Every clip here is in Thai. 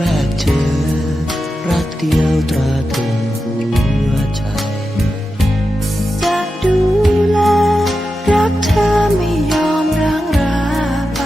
แรกเจอ รักเดียวตราตรึงหัวใจจะดูแลรักเธอไม่ยอมร้างราไป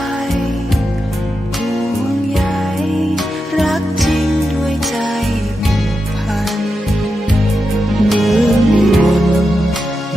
ห่วงใยรักจริงด้วยใจผูกพันเมื่อมีวน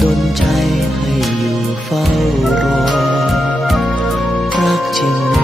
ดนใจให้อยู่เฝ้ารอ รักจริง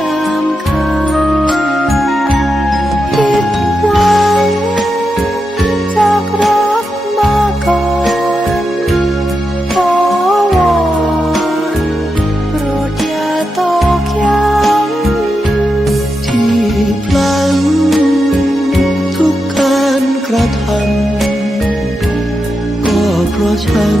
เพราะฉัน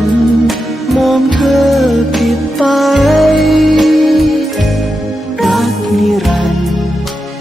มองเธอผิดไป รักนิรันด์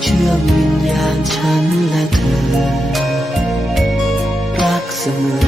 เชื่อมวิญญาณฉันและเธอ รักเสมอ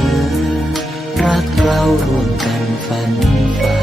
รักเรารวมกันฝันใฝ่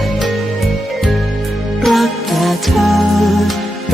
รักแต่เธอ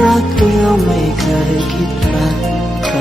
รักเดียวไม่เคยคิดรักใคร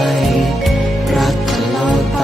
รักตลอดไป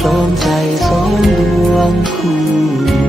คล้องใจสองดวง 痛苦。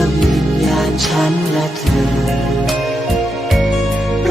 อมวิญญาณฉันและเธอ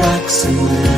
รักเสมอ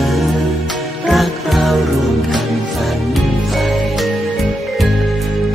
รักเรารวมกันฝันใฝ่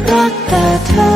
รักแต่เธอ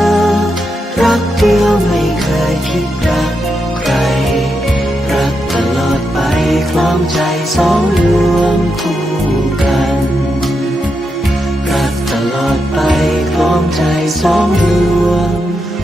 รักเดียวไม่เคยคิดรักใคร รักตลอดไปคล้องใจสองดวงคู่กัน รักตลอดไปคล้องใจสองดวง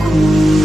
คู่